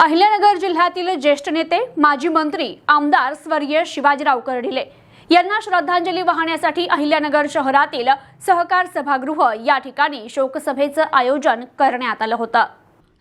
अहिल्यानगर जिल्ह्यातील ज्येष्ठ नेते माजी मंत्री आमदार स्वर्गीय शिवाजीराव कर्डिले यांना श्रद्धांजली वाहण्यासाठी अहिल्यानगर शहरातील सहकार सभागृह या ठिकाणी शोकसभेचं आयोजन करण्यात आलं होतं.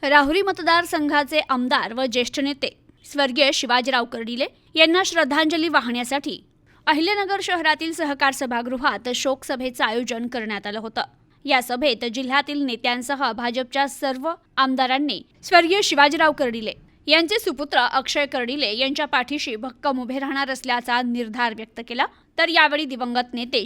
राहुरी मतदारसंघाचे आमदार व ज्येष्ठ नेते स्वर्गीय शिवाजीराव कर्डिले यांना श्रद्धांजली वाहण्यासाठी अहिल्यानगर शहरातील सहकार सभागृहात शोकसभेचं आयोजन करण्यात आलं होतं. या सभेत जिल्ह्यातील नेत्यांसह भाजपच्या सर्व आमदारांनी स्वर्गीय शिवाजीराव कर्डिले यांचे सुपुत्र अक्षय कर्डिले यांच्या पाठीशी भक्कम उभे राहणार असल्याचा निर्धार व्यक्त केला तर यावेळी दिवंगत नेते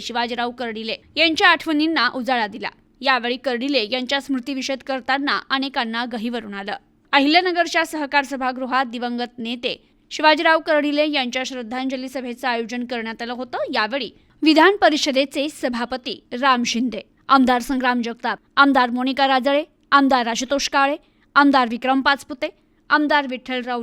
शिवाजीराव कर्डिले यांच्या आठवणींना उजाळा दिला. यावेळी कर्डिले यांच्या स्मृतिविषद करताना अनेकांना गहिवरून आलं. अहिल्यानगरच्या सहकार सभागृहात दिवंगत नेते शिवाजीराव कर्डिले यांच्या श्रद्धांजली सभेचं आयोजन करण्यात आलं होतं. यावेळी विधान परिषदेचे सभापती राम शिंदे आमदार संग्राम जगताप आमदार मोनिका राजळे आमदार आशुतोष काळे आमदार विक्रम पाचपुते आमदार विठ्ठलराव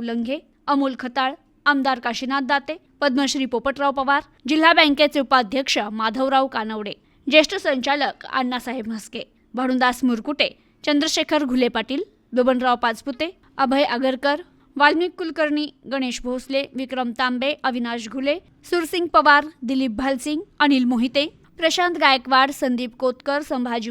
लंघे अमोल खताळ आमदार काशीनाथ दाते पद्मश्री पोपटराव पवार जिल्हा बँकेचे उपाध्यक्ष माधवराव कानवडे ज्येष्ठ संचालक अण्णासाहेब म्हस्के भाडुदास मुरकुटे चंद्रशेखर घुले पाटील बबनराव पाचपुते अभय आगरकर वाल्मिक कुलकर्णी गणेश भोसले विक्रम तांबे अविनाश घुले सुरसिंग पवार दिलीप भालसिंग अनिल मोहिते प्रशांत गायकवाड संदीप कोतकर संभाजी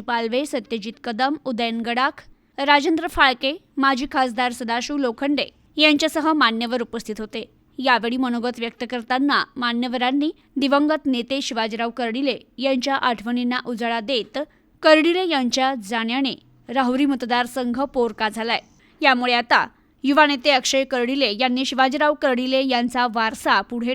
पालवे सत्यजित कदम उदयन गडाख राजेंद्र फाळके माजी खासदार सदाशिव लोखंडे यांच्यासह मान्यवर उपस्थित होते. यावेळी मनोगत व्यक्त करताना मान्यवरांनी दिवंगत नेते शिवाजीराव कर्डिले यांच्या आठवणींना उजाळा देत कर्डिले यांच्या जाण्याने राहुरी मतदारसंघ पोरका झालाय. यामुळे आता युवा नेते अक्षय कर्डिले यांनी शिवाजीराव कर्डिले यांचा वारसा पुढे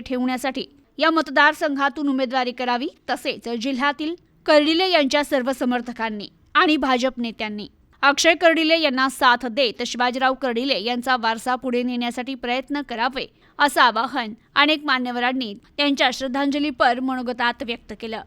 ठेवण्यासाठी या मतदारसंघातून उमेदवारी करावी तसेच जिल्ह्यातील कर्डिले यांच्या सर्व समर्थकांनी आणि भाजप नेत्यांनी. अक्षय कर्डिले यांना साथ देत शिवाजीराव कर्डिले यांचा वारसा पुढे नेण्यासाठी प्रयत्न करावे असं आवाहन अनेक मान्यवरांनी त्यांच्या श्रद्धांजलीपर मनोगतात व्यक्त केलं.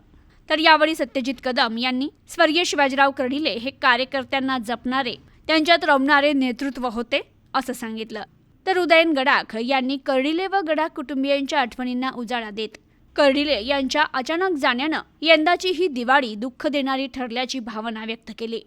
तर यावेळी सत्यजित कदम यांनी स्वर्गीय शिवाजीराव कर्डिले हे कार्यकर्त्यांना जपणारे त्यांच्यात रमणारे नेतृत्व होते असं सांगितलं. तर उदयन गडाख यांनी कर्डिले व गडाख कुटुंबियांच्या आठवणींना उजाळा देत कर्डिले यांच्या अचानक जाण्यानं यंदाची ही दिवाळी दुःख देणारी ठरल्याची भावना व्यक्त केली.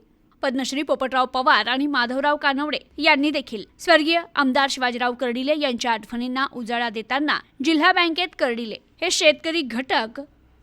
पद्मश्री पोपटराव पवार आणि माधवराव कानवडे यांनी देखील स्वर्गीय आमदार शिवाजीराव कर्डिले यांच्या आठवणींना उजाळा देताना जिल्हा बँकेत कर्डिले हे शेतकरी घटक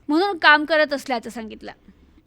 म्हणून काम करत असल्याचं सांगितलं.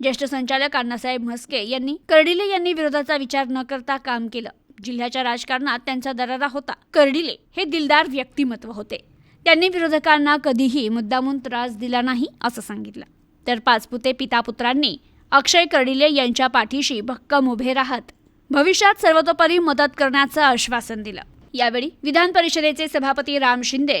ज्येष्ठ संचालक अण्णासाहेब म्हस्के यांनी कर्डिले यांनी विरोधाचा विचार न करता काम केलं. जिल्ह्याच्या राजकारणात त्यांचा दरारा होता. कर्डिले हे दिलदार व्यक्तिमत्व होते. त्यांनी विरोधकांना कधीही मुद्दामून त्रास दिला नाही असं सांगितलं. तर पाचपुते पितापुत्रांनी अक्षय कर्डिले यांच्या पाठीशी भक्कम उभे राहत भविष्यात सर्वतोपरी मदत करण्याचं आश्वासन दिलं. यावेळी विधान परिषदेचे सभापती राम शिंदे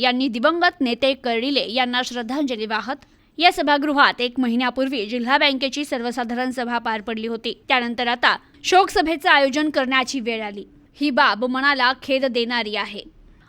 यांनी दिवंगत नेते कर्डिले यांना श्रद्धांजली वाहत या सभागृहात एक महिन्यापूर्वी जिल्हा बँकेची सर्वसाधारण सभा पार पडली होती. त्यानंतर आता शोकसभेचं आयोजन करण्याची वेळ आली. ही बाब मनाला खेद देणारी आहे.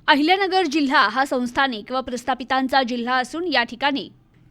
अहिल्यानगर जिल्हा हा संस्थानिक व प्रस्थापितांचा जिल्हा असून या ठिकाणी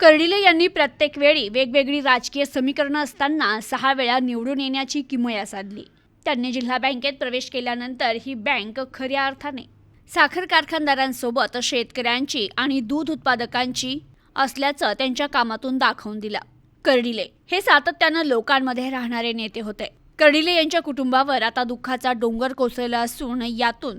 कर्डिले यांनी प्रत्येक वेळी वेगवेगळी राजकीय समीकरणं असताना सहा वेळा निवडून येण्याची किमया साधली. त्यांनी जिल्हा बँकेत प्रवेश केल्यानंतर ही बँक खऱ्या अर्थाने साखर कारखानदारांसोबत शेतकऱ्यांची आणि दूध उत्पादकांची असल्याचं त्यांच्या कामातून दाखवून दिलं. कर्डिले हे सातत्यानं लोकांमध्ये राहणारे नेते होते. कर्डिले यांच्या कुटुंबावर आता दुःखाचा डोंगर कोसळला असून यातून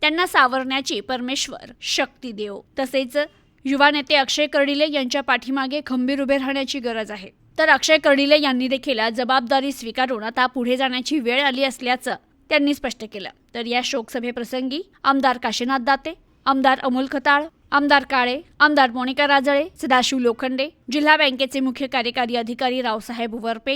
त्यांना सावरण्याची परमेश्वर शक्ती देव. तसेच युवा नेते अक्षय कर्डिले यांच्या पाठीमागे खंबीर उभे राहण्याची गरज आहे. तर अक्षय कर्डिले यांनी देखील जबाबदारी स्वीकारून आता पुढे जाण्याची वेळ आली असल्याचं त्यांनी स्पष्ट केलं. तर या शोकसभेप्रसंगी आमदार काशीनाथ दाते आमदार अमोल खताळ आमदार काळे आमदार मोनिका राजळे सदाशिव लोखंडे जिल्हा बँकेचे मुख्य कार्यकारी अधिकारी रावसाहेब वरपे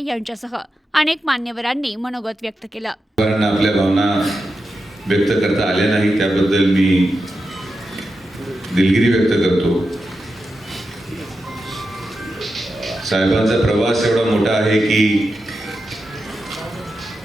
यांच्यासह अनेक मान्यवरांनी मनोगत व्यक्त केलं. कारण आपल्या भावना व्यक्त करता आल्या नाही त्याबद्दल मी दिलगिरी व्यक्त करतो. साहेबांचा प्रवास एवढा मोठा आहे की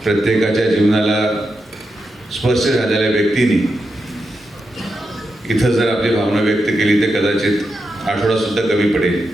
प्रत्येकाच्या जीवनाला स्पर्श झालेल्या व्यक्तीने इथं जर आपली भावना व्यक्त केली तर कदाचित आठवडा सुद्धा कमी पडेल.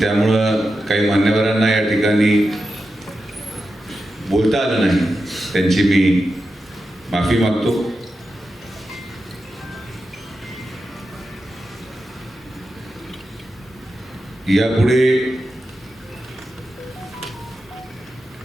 त्यामुळं काही मान्यवरांना या ठिकाणी बोलता आलं नाही. त्यांची मी माफी मागतो. यापुढे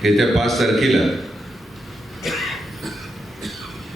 येत्या पाच तारखेला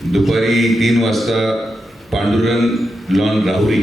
दुपारी तीन वाजता पांडुरंग लॉन राहुरी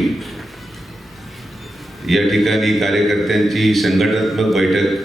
या ठिकाणी कार्यकर्त्यांची संघटनात्मक बैठक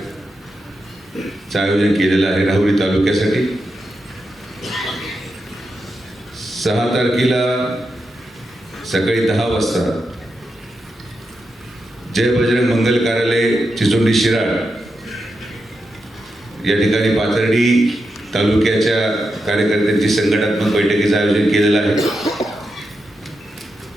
आयोजन केलेलं आहे राहुरी तालुक्यासाठी. सहा तारखेला सकाळी दहा वाजता जय बजरंग मंगल कार्यालय चिचोंडी शिराळ या ठिकाणी पाथर्डी तालुक्याच्या कार्यकर्त्यांची संघटनात्मक बैठकीचं आयोजन केलेलं आहे.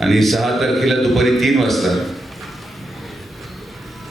आणि सहा तारखेला दुपारी तीन वाजता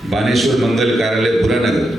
बानेश्वर मंगल कार्यालय पुरानगर.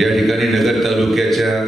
या ठिकाणी नगर तालुक्याच्या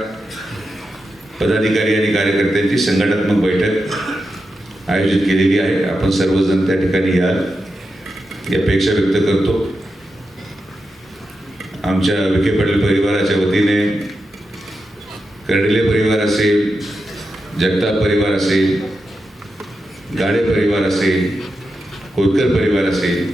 पदाधिकारी आणि कार्यकर्त्यांची संघटनात्मक बैठक आयोजित केलेली आहे. आपण सर्वजण त्या ठिकाणी याल ही अपेक्षा व्यक्त करतो. आमच्या विखे पाटील परिवाराच्या वतीने कर्डिले परिवार असेल जगताप परिवार असेल गाडे परिवार असेल कोतकर परिवार असेल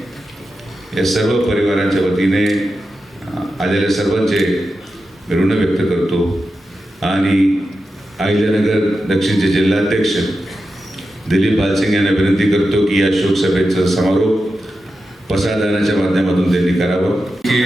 या सर्व परिवारांच्या वतीने आलेल्या सर्वांचे मी ऋण व्यक्त करतो. आणि अहिल्यानगर दक्षिणचे जिल्हाध्यक्ष दिलीप बालसिंग यांना विनंती करतो की या शोकसभेचा समारोप पसारदानाच्या माध्यमातून त्यांनी करावा. की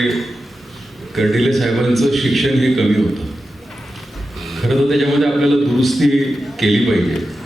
कर्डिले साहेबांचं शिक्षण हे कमी होतं. खरं तर त्याच्यामध्ये आपल्याला दुरुस्ती केली पाहिजे.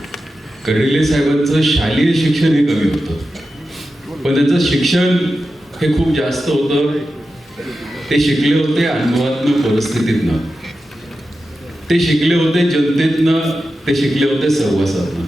कर्डिले साहेबांचं शालेय शिक्षण हे कमी होतं. पण त्यांचं शिक्षण हे खूप जास्त होतं. ते शिकले होते अनुभवातनं परिस्थितीतनं. ते शिकले होते जनतेतनं ते शिकले होते सहवासातनं.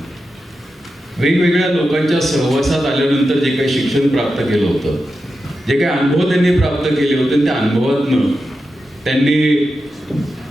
वेगवेगळ्या लोकांच्या सहवासात आल्यानंतर जे काही शिक्षण प्राप्त केलं होतं जे काही अनुभव त्यांनी प्राप्त केले होते त्या अनुभवातनं त्यांनी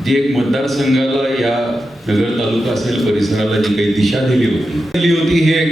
जी एक मतदारसंघाला या नगर तालुका असेल परिसराला जी काही दिशा दिली होती दिली होती हे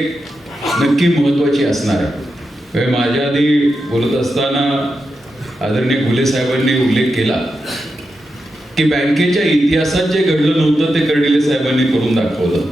नक्की महत्वाची असणार आहे. म्हणजे माझ्या आधी बोलत असताना आदरणीय घुले साहेबांनी उल्लेख केला की बँकेच्या इतिहासात जे घडलं नव्हतं ते कर्डिले साहेबांनी करून दाखवलं.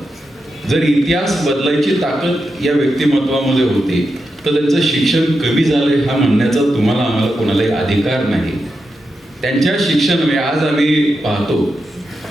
जर इतिहास बदलायची ताकद या व्यक्तिमत्वामध्ये होती तर त्यांचं शिक्षण कमी झालंय हा म्हणण्याचा तुम्हाला आम्हाला कोणालाही अधिकार नाही. त्यांच्या शिक्षण म्हणजे आज आम्ही पाहतो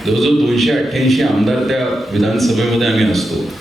जवळजवळ दोनशे अठ्ठ्याऐंशी आमदार त्या विधानसभेमध्ये आम्ही असतो.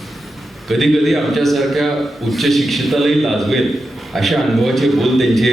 कधी कधी आमच्यासारख्या उच्च शिक्षितालाही लाजवेल अशा अनुभवाचे बोल त्यांचे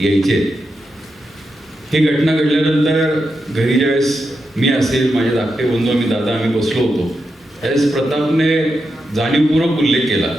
यायचे. ही घटना घडल्यानंतर घरी ज्यावेळेस मी असेल माझे धाकटे बंधू आम्ही दादा आम्ही बसलो होतो. त्यावेळेस प्रतापने जाणीवपूर्वक उल्लेख केला.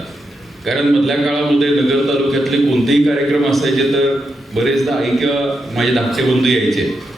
कारण मधल्या काळामध्ये नगर तालुक्यातले कोणतेही कार्यक्रम असायचे तर बरेचदा आई किंवा माझे धाकटे बंधू यायचे.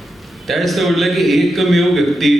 त्यावेळेस ते म्हटलं की एकमेव व्यक्ती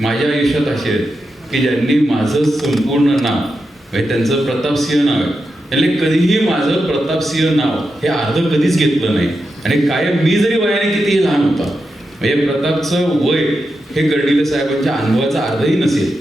माझ्या आयुष्यात असे आहेत की ज्यांनी माझं संपूर्ण नाव म्हणजे त्यांचं प्रतापसिंह नाव आहे. त्यांनी कधीही माझं प्रतापसिंह नाव हे अर्ध कधीच घेतलं नाही. आणि कायम मी जरी वयाने कितीही लहान होता म्हणजे प्रतापचं वय हे कर्डिले साहेबांच्या अनुभवाचा अर्धही नसेल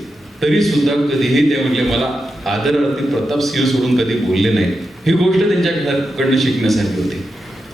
तरी सुद्धा कधीही ते म्हटले मला आदरार्थी प्रताप सिंह सोडून कधी बोलले नाही ही गोष्ट त्यांच्याकडनं शिकण्यासारखी होती.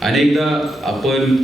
अनेकदा आपण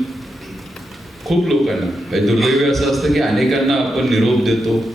खूप लोकांना. काही दुर्दैवी असं असतं की अनेकांना आपण निरोप देतो.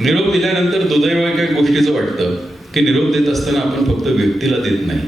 निरोप दिल्यानंतर दुर्दैव काही गोष्टीचं वाटतं की निरोप देत असताना आपण फक्त व्यक्तीला देत नाही.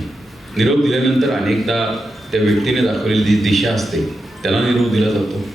निरोप दिल्यानंतर अनेकदा त्या व्यक्तीने दाखवलेली जी दिशा असते त्याला निरोप दिला जातो.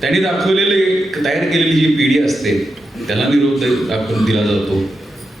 त्यांनी दाखवलेले तयार केलेली जी पिढी असते त्याला निरोप दे- दाखवून दिला जातो.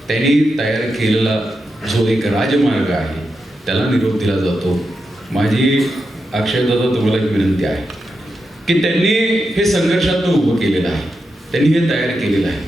त्यांनी तयार केलेला जो एक राजमार्ग आहे त्याला निरोप दिला जातो. माझी अक्षयदादा तुम्हाला एक विनंती आहे. की त्यांनी हे संघर्षातनं उभं केलेलं आहे. त्यांनी हे तयार केलेलं आहे.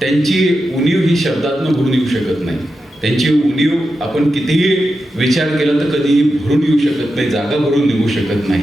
त्यांची उणीव ही शब्दातनं भरून येऊ शकत नाही. त्यांची उणीव आपण कितीही विचार केला तर कधीही भरून येऊ शकत नाही जागा भरून निघू शकत नाही.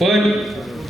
पण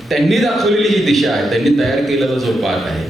त्यांनी दाखवलेली जी दिशा आहे त्यांनी तयार केलेला जो पाठ आहे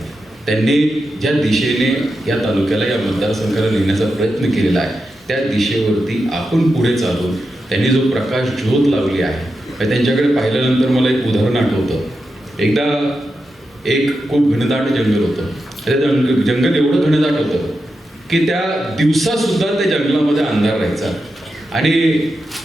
त्यांनी ज्या दिशेने या तालुक्याला या मतदारसंघाला नेण्याचा प्रयत्न केलेला आहे त्या दिशेवरती आपण पुढे चालून त्यांनी जो प्रकाश ज्योत लावली आहे त्यांच्याकडे पाहिल्यानंतर मला एक उदाहरण आठवतं. एकदा एक खूप घनदाट जंगल होतं. त्या जंग जंगल एवढं घनदाट होतं की त्या दिवसासुद्धा त्या जंगलामध्ये अंधार राहायचा. आणि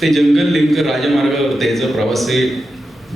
ते जंगल नेमकं राजमार्गावर त्याचं प्रवासी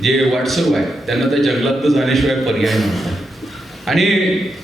जे वाटसरू आहे त्यांना त्या जंगलातनं जाण्याशिवाय पर्याय नव्हता. आणि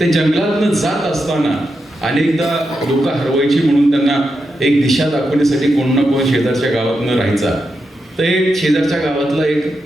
ते जंगलातनं जात असताना अनेकदा लोक हरवायची म्हणून त्यांना एक दिशा दाखवण्यासाठी कोण ना कोण शेजारच्या गावातनं राहायचा. तर एक शेजारच्या गावातला एक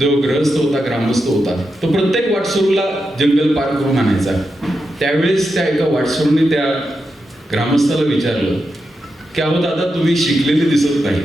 जो ग्रहस्थ होता ग्रामस्थ होता तो प्रत्येक वाटसरूला जंगल पार करून आणायचा. त्यावेळेस त्या एका वाटसरूने त्या ग्रामस्थाला विचारलं की अहो दादा तुम्ही शिकलेले दिसत नाही.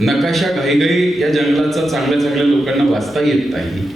नकाशा घाईघाई या जंगलाचा चांगल्या चांगल्या लोकांना वाचता येत नाही.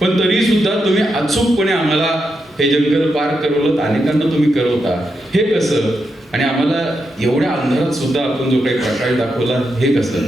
पण तरी सुद्धा तुम्ही अचूकपणे आम्हाला हे जंगल पार करवलं अनेकांना तुम्ही करवता. हे कसं? आणि आम्हाला एवढ्या अंधारात सुद्धा आपण जो काही प्रकाश दाखवला हे कसं?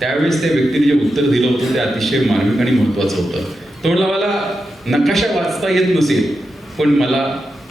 त्यावेळेस त्या व्यक्तीने जे उत्तर दिलं होतं ते अतिशय मार्मिक आणि महत्वाचं होतं. तो म्हणला मला नकाशा वाचता येत नसेल पण मला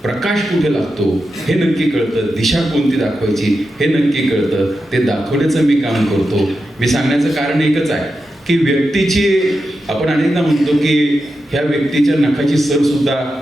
प्रकाश कुठे लागतो हे नक्की कळतं. दिशा कोणती दाखवायची हे नक्की कळतं. ते दाखवण्याचं मी काम करतो. मी सांगण्याचं कारण एकच आहे की व्यक्तीची आपण अनेकदा म्हणतो की ह्या व्यक्तीच्या नखाची सर सुद्धा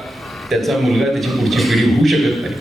त्याचा मुलगा त्याची पुढची पिढी होऊ शकत नाही.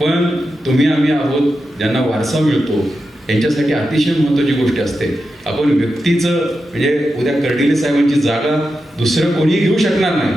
पण तुम्ही आम्ही आहोत ज्यांना वारसा मिळतो यांच्यासाठी अतिशय महत्वाची गोष्ट असते. आपण व्यक्तीचं म्हणजे उद्या कर्डिले साहेबांची जागा दुसरं कोणीही घेऊ शकणार नाही.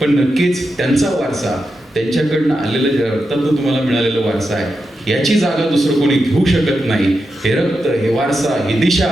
पण नक्कीच त्यांचा वारसा त्यांच्याकडनं आलेलं जे रक्तातून तुम्हाला मिळालेला वारसा आहे याची जागा दुसरं कोणी घेऊ शकत नाही. हे रक्त हे वारसा ही दिशा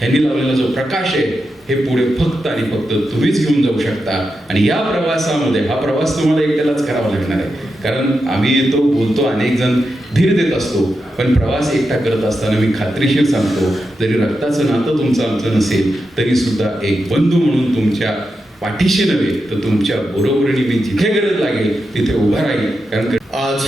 ह्यांनी लावलेला जो प्रकाश आहे हे पुढे फक्त आणि फक्त तुम्हीच घेऊन जाऊ शकता. आणि या प्रवासामध्ये हा प्रवास तुम्हाला एकट्यालाच करावा लागणार आहे. कारण आम्ही येतो बोलतो अनेक जण धीर देत असतो पण प्रवास एकटा करत असताना मी खात्रीशीर सांगतो जरी रक्ताचं नातं तुमचं आमचं नसेल तरी सुद्धा एक बंधू म्हणून तुमच्या पाठीशी नव्हे तर तुमच्या बरोबरीने मी जिथे गरज लागेल तिथे उभा राहील. कारण आज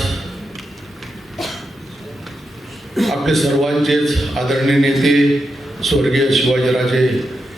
आपले सर्वांचेच आदरणीय नेते स्वर्गीय शिवाजीराजे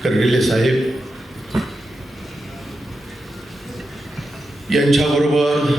करगिले साहेब यांच्याबरोबर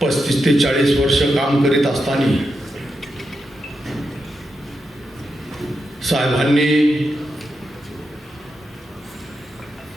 पस्तीस ते चाळीस वर्ष काम करीत असताना साहेबांनी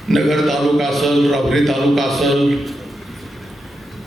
नगर तालुका असल राहुरी तालुका असल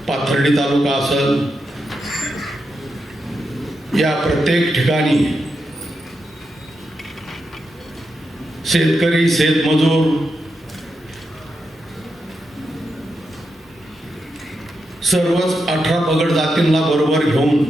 पाथर्डी तालुका असल या प्रत्येक ठिकाणी शेतकरी शेतमजूर सर्वच अठरा पगड जातींना बरोबर घेऊन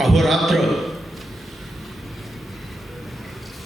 अहोरात्र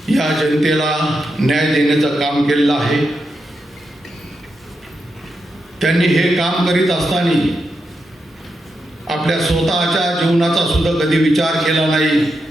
या जनतेला न्याय देण्याचं काम केलेलं आहे. त्यांनी हे काम करीत असताना आपल्या स्वतःच्या जीवनाचा सुद्धा कधी विचार केला नाही.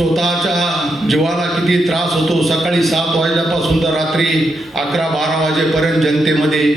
स्वतःच्या जीवाला किती त्रास होतो? सकाळी सात वाजल्यापासून तर रात्री अकरा बारा वाजेपर्यंत जनतेमध्ये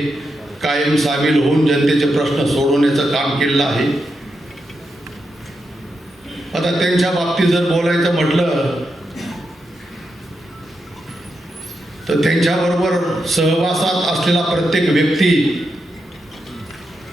कायम सामील होऊन जनतेचे प्रश्न सोडवण्याचं काम केलेलं आहे. आता त्यांच्या बाबतीत जर बोलायचं म्हटलं तर त्यांच्याबरोबर सहवासात असलेला प्रत्येक व्यक्ती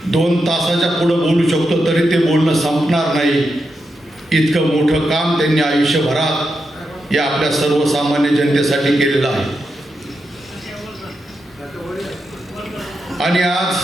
दोन तासाच्या पुढं बोलू शकतो तरी ते बोलणं संपणार नाही. इतकं मोठं काम त्यांनी आयुष्यभरात या आपल्या सर्वसामान्य जनतेसाठी केलेलं आहे. आणि आज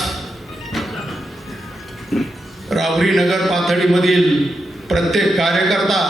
रावरी नगर पातळीमधील प्रत्येक कार्यकर्ता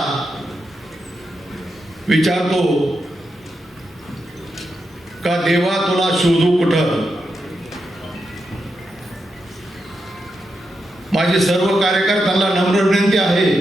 विचारतो का देवा तुला शोधू कुठं? माझे सर्व कार्यकर्त्यांना नम्र विनंती आहे.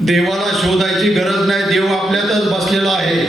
देवाला शोधायची गरज नाही देव आपल्यातच बसलेला आहे.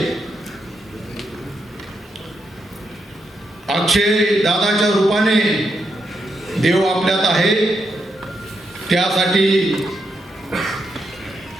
अक्षय दादाच्या रूपाने देव आपल्यात आहे. त्यासाठी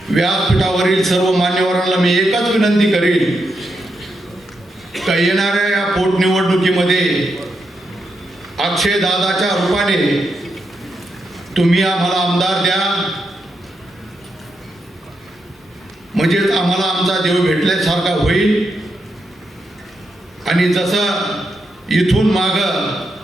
व्यासपीठावरील सर्व मान्यवरांना मी एकच विनंती करीन का येणाऱ्या या पोटनिवडणुकीमध्ये अक्षय दादाच्या रूपाने तुम्ही आम्हाला आमदार द्या. म्हणजेच आम्हाला आमचा देव भेटल्यासारखा होईल. आणि जसं इथून माग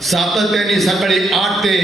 सातत्याने सकाळी आठ ते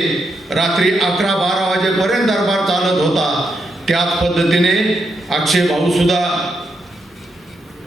रात्री अकरा बारा वाजेपर्यंत दरबार चालत होता त्याच पद्धतीने अक्षय भाऊ सुद्धा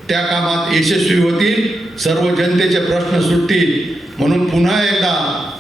त्या कामात यशस्वी होतील. सर्व जनतेचे प्रश्न सुटतील. म्हणून पुन्हा एकदा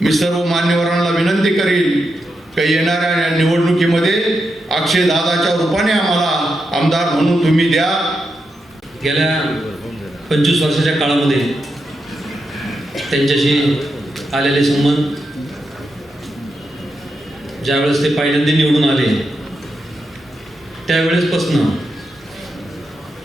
मी सर्व मान्यवरांना विनंती करीन की येणाऱ्या निवडणुकीमध्ये अक्षय दादाच्या रूपाने आम्हाला आमदार म्हणून तुम्ही द्या. गेल्या पंचवीस वर्षाच्या काळामध्ये त्यांच्याशी आलेले संबंध ज्यावेळेस ते पहिल्यांदा निवडून आले त्यावेळेसपासनं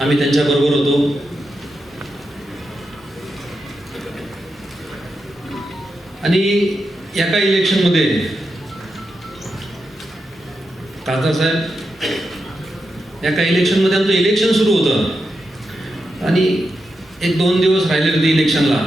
आम्ही त्यांच्याबरोबर होतो. आणि एका इलेक्शनमध्ये खासदार साहेब? एका इलेक्शनमध्ये आमचं इलेक्शन सुरू होतं. आणि एक दोन दिवस राहिले होते इलेक्शनला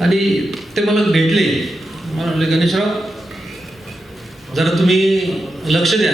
आणि ते मला भेटले. मला म्हणले गणेशराव जरा तुम्ही लक्ष द्या.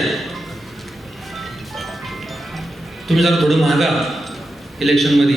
तुम्ही जरा थोडं महागा इलेक्शनमध्ये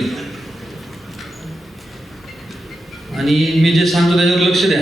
आणि मी जे सांगतो त्याच्यावर लक्ष द्या.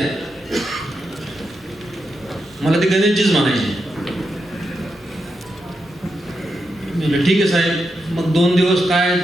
मला ते गणेशजीच म्हणायची. मी म्हणलं, ठीक आहे साहेब मग दोन दिवस काय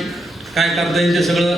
काय करता येईल ते सगळं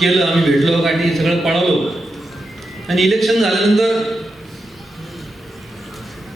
केलं आम्ही भेटलो गाठी सगळं पळवलो. आणि इलेक्शन झाल्यानंतर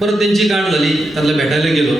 परत त्यांची गाठ झाली त्यांना भेटायला गेलो.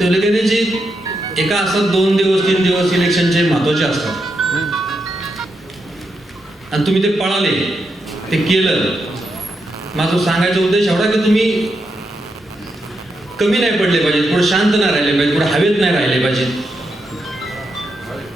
ते गणेशजी एका असतात दोन दिवस तीन दिवस इलेक्शनचे महत्त्वाचे असतात. आणि तुम्ही ते पळाले ते केलं. माझा सांगायचा उद्देश एवढा की तुम्ही कमी नाही पडले पाहिजे थोडं शांत नाही राहिले पाहिजे थोडं हवेत नाही राहिले पाहिजे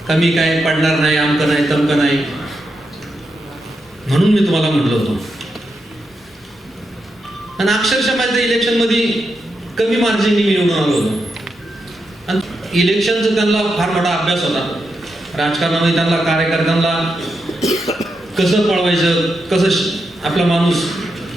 कमी काय पडणार नाही आमकं नाही तमकं नाही. म्हणून मी तुम्हाला म्हटलं होतो. आणि अक्षरशः माझ्या इलेक्शनमध्ये कमी मार्जिन मी निवडून आलो होतो. आणि इलेक्शनचा त्यांना फार मोठा अभ्यास होता. राजकारणामध्ये त्यांना कार्यकर्त्यांना कसं पळवायचं कसं आपला माणूस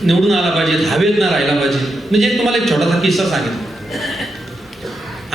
निवडून आला पाहिजे हवेत ना राहिला पाहिजे. म्हणजे एक तुम्हाला एक छोटासा किस्सा सांगितला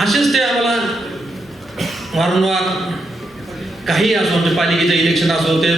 असेच ते आम्हाला वारंवार काही असो म्हणजे पालिकेचे इलेक्शन असो ते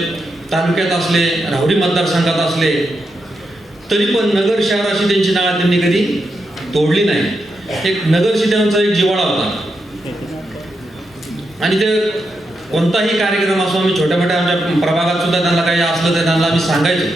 तालुक्यात असले राहुरी मतदारसंघात असले तरी पण नगर शहराशी त्यांची नाळ त्यांनी कधी तोडली नाही. एक नगरशी त्यांचा एक जिवाळा होता. आणि ते कोणताही कार्यक्रम असो आम्ही छोट्या मोठ्या आमच्या प्रभागात सुद्धा त्यांना काही असलं तर त्यांना आम्ही सांगायचो.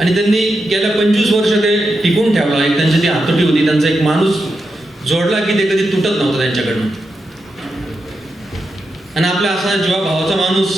आणि त्यांनी गेल्या पंचवीस वर्ष ते टिकून ठेवला. एक त्यांची ती हातोटी होती. त्यांचा एक माणूस जोडला की ते कधी तुटत नव्हतं त्यांच्याकडनं. आणि आपला असा जेव्हा भावाचा माणूस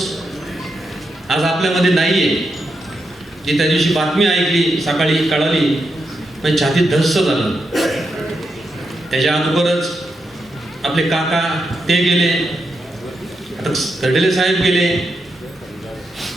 आज आपल्यामध्ये नाहीये जी त्या दिवशी बातमी ऐकली सकाळी कळाली म्हणजे छातीत धस्स झालं. त्याच्या अगोदरच आपले काका ते गेले. आता कर्डेले साहेब गेले.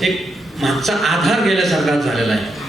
एक मागचा आधार गेल्यासारखा झालेला आहे.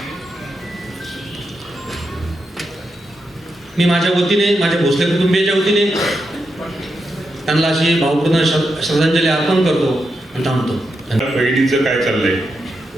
मी माझ्या वतीने माझ्या भोसले कुटुंबियाच्या वतीने त्यांना अशी भावपूर्ण श्रद्धांजली अर्पण करतो आणि थांबतो. बहिणीचं काय चाललंय?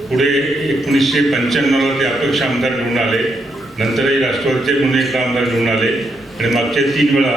पुढे एकोणीसशे पंच्याण्णवला ते अपक्ष आमदार निवडून आले. नंतरही राष्ट्रवादीचे म्हणून एक आमदार निवडून आले. आणि मागच्या तीन वेळा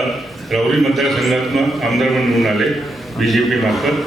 राहुरी मतदारसंघातून आमदार म्हणून निवडून आले बी जे पी मार्फत.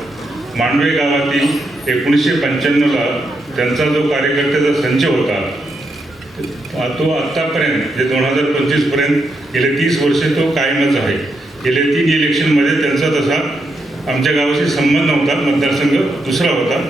मांडवे गावातील एकोणीसशे पंच्याण्णवला त्यांचा जो कार्यकर्त्याचा संच होता तो आत्तापर्यंत म्हणजे दोन हजार पंचवीसपर्यंत गेले तीस वर्षे तो कायमच आहे. गेले तीन इलेक्शनमध्ये त्यांचा तसा आमच्या गावाशी संबंध नव्हता मतदारसंघ दुसरा होता.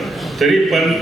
तरी पण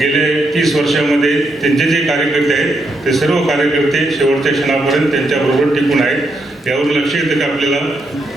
गेले तीस वर्षामध्ये त्यांचे जे कार्यकर्ते आहेत ते सर्व कार्यकर्ते शेवटच्या क्षणापर्यंत त्यांच्याबरोबर टिकून आहेत. यावर लक्ष येतं की आपल्याला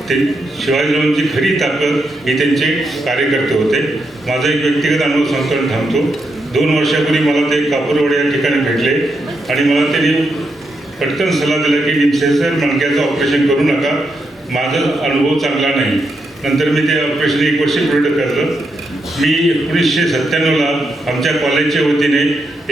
ते शिवाजीरावांची खरी ताकद ही त्यांचे कार्यकर्ते होते. माझा एक व्यक्तिगत अनुभव सांगतो थांबतो. दोन वर्षापूर्वी मला ते कापूरवाडी या ठिकाणी भेटले. आणि मला त्यांनी पटकन सल्ला दिला की डिप्सेसर मणक्याचं ऑपरेशन करू नका. माझा अनुभव चांगला नाही. नंतर मी ते ऑपरेशन एक वर्ष पुढे ढकललं. मी एकोणीसशे सत्त्याण्णवला आमच्या कॉलेजच्या वतीने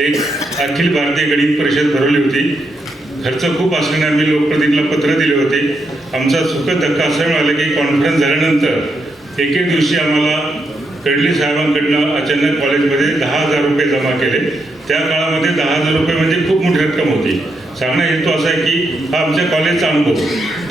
एक अखिल भारतीय गणित परिषद भरवली होती. खर्च खूप असल्याने आम्ही लोकप्रतिनिधीला पत्र दिले होते. आमचा सुखद धक्का असं मिळालं की कॉन्फरन्स झाल्यानंतर एके दिवशी आम्हाला कडली साहेबांकडनं अचानक कॉलेजमध्ये दहा हजार रुपये जमा केले. त्या काळामध्ये दहा हजार रुपये म्हणजे खूप मोठी रक्कम होती. सांगण्या हेतू असा आहे की हा आमच्या कॉलेजचा अनुभव.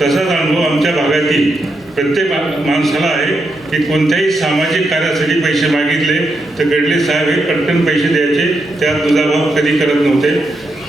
तसाच अनुभव आमच्या भागातील प्रत्येक माणसाला आहे की कोणत्याही सामाजिक कार्यासाठी पैसे मागितले तर गडले साहेब हे पटकन पैसे द्यायचे त्यात दुजाभाव कधी करत नव्हते.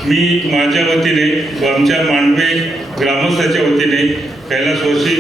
मी माझ्या वतीने व आमच्या मांडवे ग्रामस्थाच्या वतीने कैलासवासी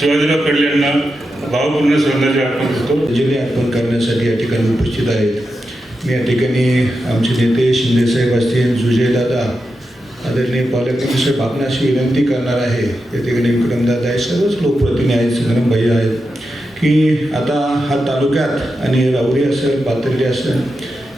शिवाजीराव कडल्यांना भावपूर्ण श्रद्धांजली अर्पण करतो. अर्पण करण्यासाठी या ठिकाणी उपस्थित आहेत. मी या ठिकाणी आमचे नेते शिंदेसाहेब असतील सुजयदादा आदरणीय पालकमंत्री साहेब आपणाशी विनंती करणार आहे. या ठिकाणी विक्रमदादा आहे सर्वच लोकप्रतिनिधी आहेत संग्राम भाई आहेत. की आता हा तालुक्यात आणि रावरी असेल पाथर्डी असेल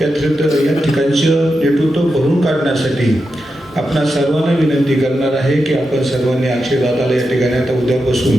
या थ्र- या ठिकाणचं नेतृत्व भरून काढण्यासाठी आपणा सर्वांना विनंती करणार आहे की आपण सर्वांनी अक्षयदादाला या ठिकाणी. आता उद्यापासून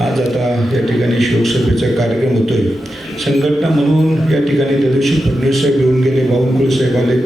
आज आता या ठिकाणी शोकसभेचा कार्यक्रम होतोय. संघटना म्हणून या ठिकाणी त्या दिवशी फडणवीस साहेब येऊन गेले बावनकुळे साहेब आले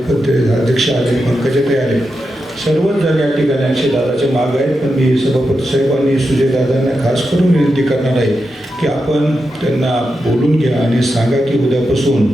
अध्यक्ष आले पंकजाताई आले. सर्वच जण या ठिकाणी अक्षयदादाच्या माग आहेत पण मी सभापती साहेबांनी सुजयदादांना खास करून विनंती करणार आहे की आपण त्यांना बोलून घ्या आणि सांगा की उद्यापासून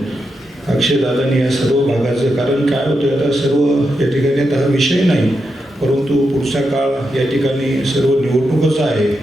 अक्षयदादांनी या सर्व भागाचं कारण काय होतं आता सर्व या ठिकाणी आता हा विषय नाही परंतु पुढचा काळ या ठिकाणी सर्व निवडणूकच आहे.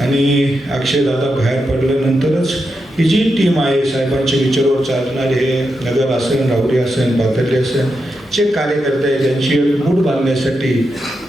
आणि अक्षयदादा बाहेर पडल्यानंतरच ही जी टीम आहे साहेबांच्या विचारावर चालणारे हे नगर असेल राहुरी असेल पातळी असेल जे कार्यकर्ते आहेत त्यांची मूड बांधण्यासाठी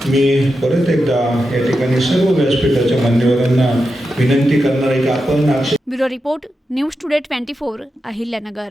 मी परत एकदा या ठिकाणी सर्व व्यासपीठाच्या मान्यवरांना विनंती करणार आहे की आपण bureau report news today twenty four Ahilyanagar.